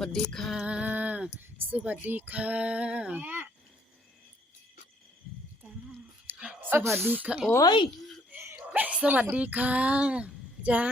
วัสดีค่ะ สวัสดีค่ะ สวัสดีค่ะ โอ้ย สวัสดีค่ะจ้า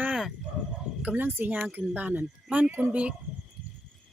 กำลังสียางขึ้นบ้านนั่นบ้านคุณบิ๊ก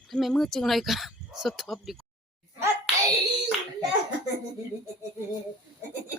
ทำไมมืดจังเลยคะสต็อปดีกว่า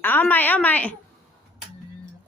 เอาใหม่เอาใหม่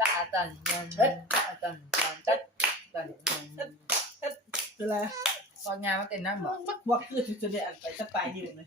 ตาตันยันตาตันตันตันตันยันคืออะไร ตอนงานมาเต้นน้ำบอกมักวักคือจะได้อันไปสปายอยู่เลย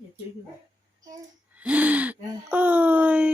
อย่าชื่อคืออะไรโอ้ย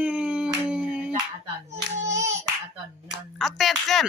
ตาตันยันตาตันยันเอาเต้นเต้น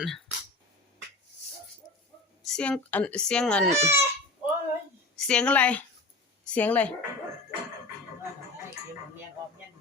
เสียงอันเสียงอันโอ้ยเสียงอะไร เสียงอะไรให้เกี่ยวของเรียนออมยัน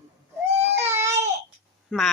หมา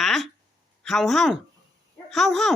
เห่าเห่าเห่าเห่า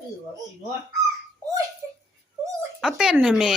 ผมก็คือไปกำลังเลยคือว่าสีนัวเอาเต้นให้แม่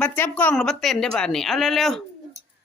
บัดจับกล้องแล้วบัดเต้นได้บัดนี่เอาเร็ว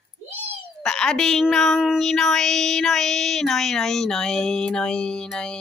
ๆตาดิงน้องอีน้อยน้อยน้อยน้อยน้อยน้อยน้อย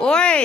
โอ้ย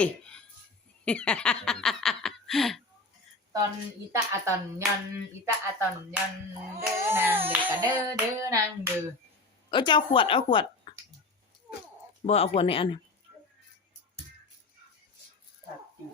ตอนอีตาตันยันอีตาตันยันเด้อนางเด้อกะเด้อเด้อนางเด้อเออจะเอาขวดเอาขวดบ่เอาขวดในอันนี้ถัดตี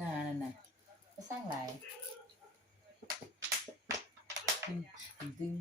น่านั่นน่ะไปสร้างหลายดึงดึง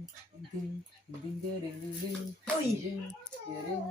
ดึงดึงดึงดึงดึงดึงโอ้ยดึงดึงดึง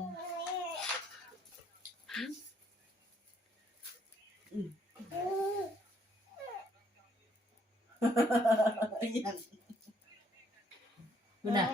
คุณน่ะ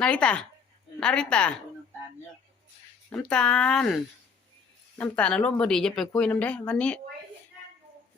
นาริตานาริตาน้ำตาล น้ำตาลอารมณ์บ่ดีอย่าไปคุยน้ำเด้วันนี้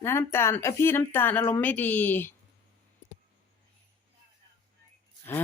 น้าน้ำตาลเอ้ยพี่น้ำตาลอารมณ์ไม่ดีอ่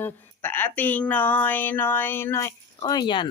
าตาติงน้อยน้อยน้อยโอ้ยยัน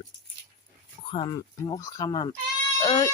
ความงกคำเอ้ย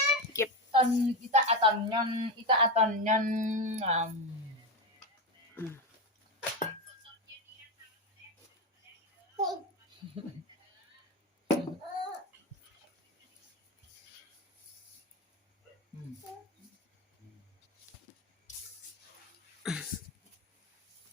ตอนอิตาอตอนยอนอิตาอตอน nyon um,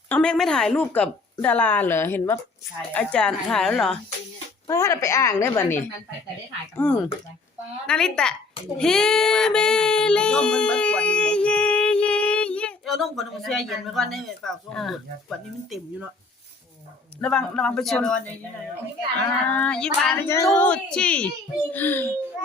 เอาเมกไม่ถ่ายรูปกับดาราเหรอเห็นว่าอาจารย์ถ่ายแล้วเหรอพระถ้าไปอ่างได้บ่นี่ ไปแต่ได้ถ่ายกับอืนาริตะ เฮเมเลเยเยเยเอานมก่อนนมเสียเย็นไปก่อนได้ไหมเปล่าส้มขวดขวดนี้มันเต็มอยู่เนาะระวังระวังไปชนร้อนอย่างนี้เลยอ่ายิ้มหวานตูจี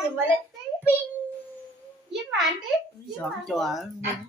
ยิ้มมาเลยปิ้งยิ้มหวานดิสองจั่ว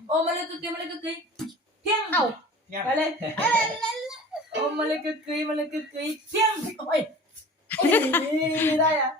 โอ้มาเลยกึกกึยมาเลยกึกกึยเพียงเอ้าไปเลยโอ้มาเลยกึกกึยมาเลยกึกกึยเพียงโอ้ยได้อะ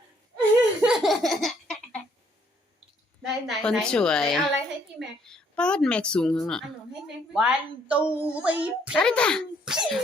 คนสวย เอาอะไรให้พี่แม็กป้าดแม็กสูงจังนาะเอาหให้แม็กไหมวันตูตีอะไรจ้ะ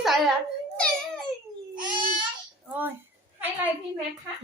ใส่ละโอ้ยให้อะไรพี่แม็กคะ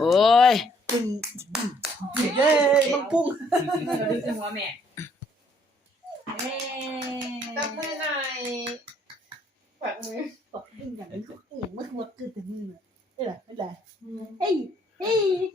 โอ้ยเย้มันพุ่งเราดูจังหวะแม่เอ้ตบมือหน่อยฝักมือ บอกให้อย่างนี้ก็เองมันหมดคือแต่มือเอไม่ได้เฮ้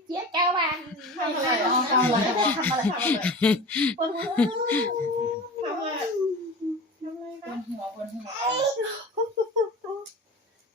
Chị cao bạn. Không lại không lại không lại không lại. Không lại.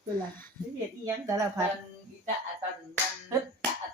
là cái việc y nhắn đã là phạt đã tần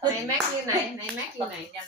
này mát như này này mát như này nhắn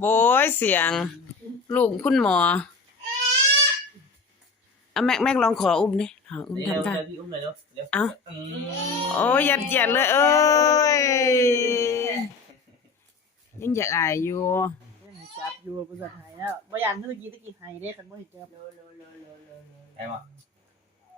โบยเสียง ลูกคุณหมอ เอาแม็กแม็กลองขออุ้มดิขออุ้มทำท่าพี่อุ้มหน่อยเร็วเร็วเอ้าอืมโอ้ยหยัดหยัดเลยเอ้ยยังอยากอายอยู่จับอยู่ภาษาไทยแล้วบ่ยันเมื่อกี้ตะกี้ไทยเด้คันบ่เห็นจับไอ้หมอ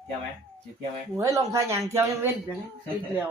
เที่ยวไหมจะเที่ยวไหมโอ้ยลงท่ายางเที่ยวยังเว้นยังอีกเดียว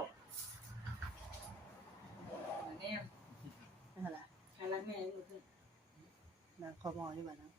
เนี่ยนั่นแหละใครรักแม่ลูกนางคอมอนี่บ่นะ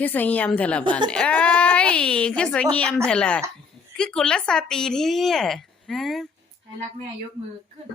คคือสงเงียมเถอะละบัดนี้เอ้ยคือสงเงียมเถอะละคือกุลสตรีเที่ฮะให้รักแม่ยกมือขึ้น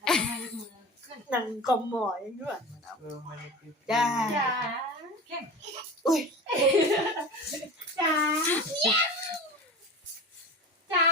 ให้รักแม่ยกมือขึ้นนังกอมหมอยด้วยเออมันเลยคือจ้าจ้าเข้มจ้าจ้า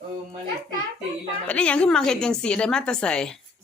เออมันเลยคือตีแล้วมันบัดนี้หยังขึ้นมาเฮ็ดจังซี่ได้มาแต่ไส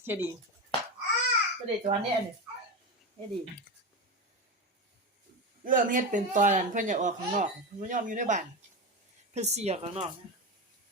เชียดีก็ได้ตัวนี้อันนี้เชียดี เรื่องนี้เป็นตอนนั้นเพิ่นอยากออกข้างนอกเพิ่นบ่ยอมอยู่ในบ้านเพิ่นเสียข้างนอกนะ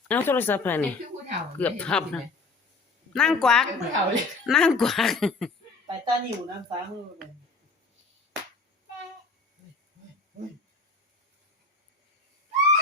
เอาโทรศัพท์ไปนี่คือผู้เฒ่าเกือบทับนะ นั่งกวักเป็นผู้เฒ่าเลยนั่งกวัก ไปตานิ่วน้ำฟ้ามือเลย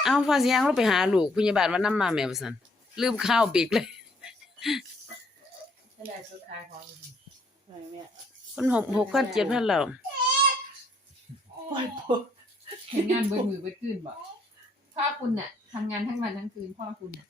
เอาฟ้าสิยังเราไปหาลูกพยาบาลว่านำมาแม่ว่าซั่นลืมข้าวปีกเลยนั่นแหละสุดท้ายของไอ้แม่ คนหกหกพันเจ็ดพันแล้ว ปล่อยพวกเห็นงานเบิดมือเบิดคืนบ่พ่อคุณน่ะทำงานทั้งวันทั้งคืนพ่อคุณน่ะ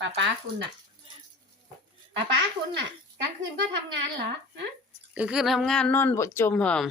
ป้าป้าคุณน่ะป้าป้าคุณน่ะ กลางคืนก็ทำงานเหรอฮะก็คือทำงานนอนบ่จมพร้อม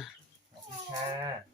ค่ะ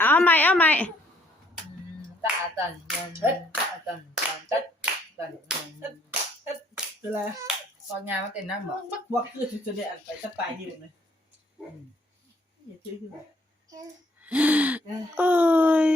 เอาใหม่เอาใหม่ ตาตันยันตาตันตันตั นตันเวลาพองานมาเต้นน้ำบ่บักบักคือจะได้อันไปจะปลายนิ่วเลยอย่าชื่อขึ้นมาโอ้ย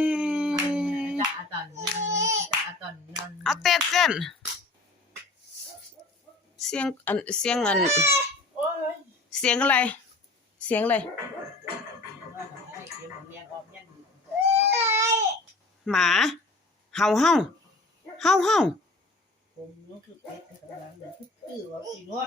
ตาตันยันตาตันยันเอาเต้นเต้นเสียงอันเสียงอันโอ้ยเสียงอะไร เสียงอะไรให้เขียนของเมียนออมยันหมาเห่าเห่าเห่าเห่า ผมก็คือไปกำลังเลยคือว่าสีนัว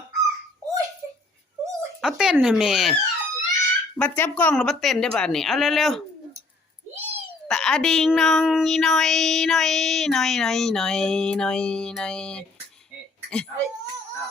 เอาเต้นให้แม่ บัดจับกล้องแล้วบัดเต้นได้บัดนี้เอาเร็วๆตาดิงน้องอีน้อยน้อยน้อยน้อยน้อยน้อยน้อยเอ๊ะเอาเอา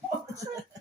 โอ้ยตอนอีตาอะตอนยันอีตาอะตอนยันเ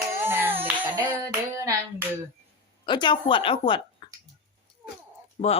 ด้อนางเด้อกะเด้อเด้อนางเด้อเออจะเอาขวดเอาขวดบ่เ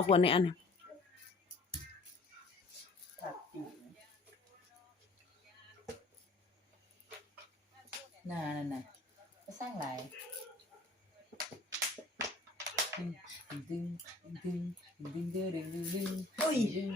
ยยัง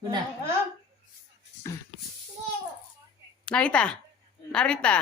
คุณน่ะนาริตานาริตา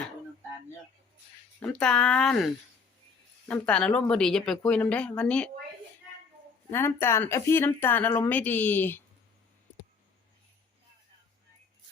น้ำตาล น้ำตาลอารมณ์ไม่ดีจะไปคุยน้ำเด้ วันนี้นะน้ำตาลไอพี่น้ำตาลอารมณ์ไม่ดี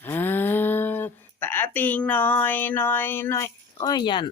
อ่าตาติงน้อยน้อยน้อยโอ้ยยัน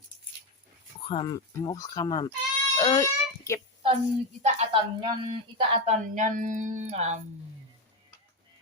ความมกคำอะเอ้ยเก็บตอนอีตาอะตอนยันอีตาอะตอนยัน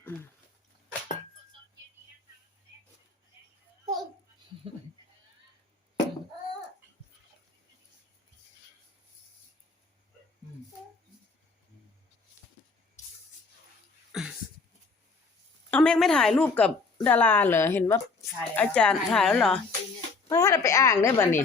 อืมเอาเมกไม่ถ่ายรูปกับ ดาราเหรอเห็นว่าอาจารย์ถ่ายแล้วเหรอเพื่อไปอ่างได้บ่นี่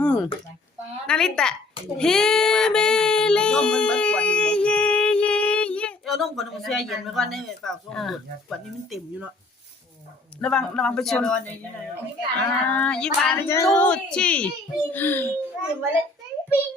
อืมนาริตะเฮเมเลยยเยเยเอาน้องก่อนเสียเย็นไปก่อนได้เปล่าช่วงวดนี้มันเต็มอยู่เนาะระวังระวังไปชนอ่ายิ้มหวานจูดจี้ยิ้มมาเลยปิ้ง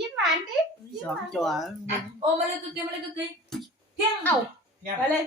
ยิ้มหวานดิสองจวนโอ้มาเลยกุ๊กเกมาเลยกุ๊กเกเพียงเอามาเลย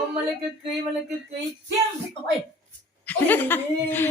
உங்களுக்கு உங்களுக்கு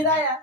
đây à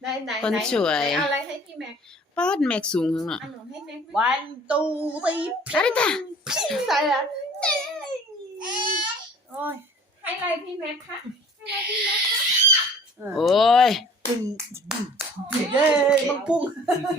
đây này con ôi, chuỗi này, à, lấy thấy cái mẹ bắt mẹ xuống không ạ one two three đấy ta sai à ôi hay lấy cái mẹ khác ôi Ôi, măng cung.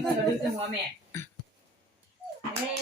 Rồi đi xem hoa mẹ. เย้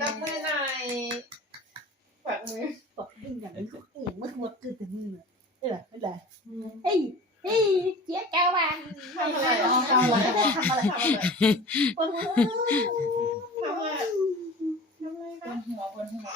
มันปุ้งเราดูจังหวะแม่เอ้จับมือหน่อยฝักมือบอกดิ้นอย่างนี้เอ้ยมันหัวเกิดแต่มือเอ้ยไม่ได้เฮ้ยเฮ้ยเจ๊แก้ววันทำอะไรทำอะไรทำอะไรทำอะไรทำอะไรทำอะไรคะหัวบนหัว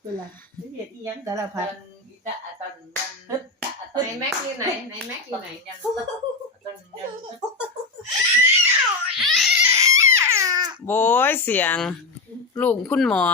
เป็นไรไม่เห็นอีหยังแต่ละพันอีตาตันมันไหนแม็กอยู่ไหนไหนแม็กอยู่ไหนยังตันยัง โบยเสียง ลูกคุณหมอ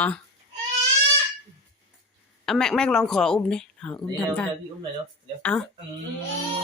เอาแม็กแม็กลองขออุ้มดิขออุ้มเดี๋ยวทำท่าเดี๋ยวพี่อุ้มหน่อยเร็วเดี๋ยวเอ้าอืม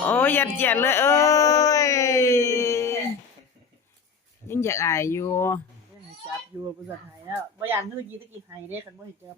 โอ้ยยัดเยียดเลยเอ้ยยังอยากอายอยู่จับอยู่ภาษาไทยแล้วบ่ยันเมื่อกี้ตะกี้ไทยได้คันบ่เห็นจับ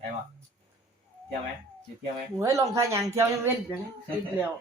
ไอ้หมอเที่ยวไหมจะเที่ยวไหมหวยลงท่ายางเที่ยวยังเว้นยังติดเดียว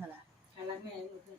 นั่นแหละ ใค รรักแม่ลูกขึ้น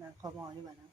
นางคอมออยู่บ้านนะ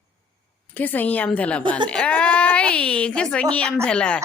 คือสงเงียมเถอะละบัดเอ้ยคือสงเงียมเถอะละ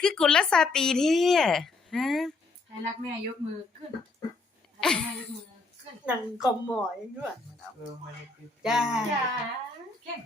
คือกุลสตรีที่ฮะใครรักแม่ยกมือขึ้นใครรักแม่ยกมือขึ้นนางคอมออยู่ด้วยเออมันคือจ้าจ๋าแข่ง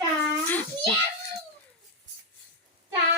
จ้าจ๋า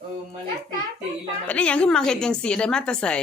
เออมันเลยติดตีแล้วไปได้หยังขึ้นมาเฮ็ดจังซี่ได้มาแต่ใส่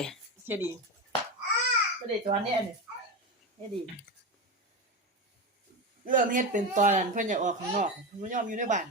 เชียดีก็ได้ตอนนี้อันนี้เฮ็ดดีเริ่มเฮ็ดเป็นตอนนั้นเพิ่นอยากออกข้างนอกเพิ่นบ่ยอมอยู่ในบ้าน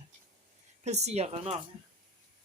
เพิ่นเสียข้างนอกนะ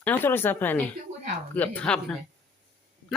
เอาโทรศัพท์ไปนี่ คือผู้เฒ่าเกือบทับนะ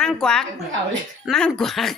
นั่งกวัก เป็นผู้เฒ่าเลยนั่งกวัก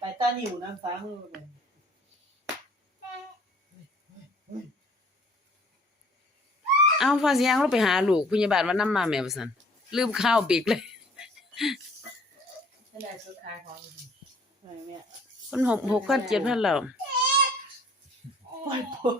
ไปตานิ่วน้ำฟ้ามือเลยเอาฟ้าสิยังลงไปหาลูกพยาบาลว่านำมาแม่ว่าซั่นลืมข้าวบิกเลย นั่นแหละสุดท้ายของไปแม่คนหกหกพันเจ็ดพันแล้วปล่อยปุ๊บ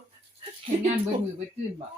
เห็นงานเบิดมือเบิดคืนบ่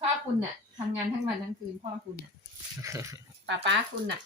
พ่อคุณน่ะทำงานทั้งวันทั้งคืนพ่อคุณน่ะป้าป้าคุณน่ะ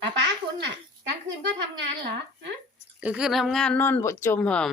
ป้าป้าคุณน่ะกลางคืนก็ทำงานเหรอฮะก็คือทำงานนอนบ่จมพร้อม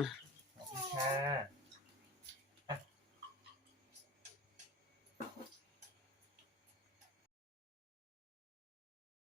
ค่ะ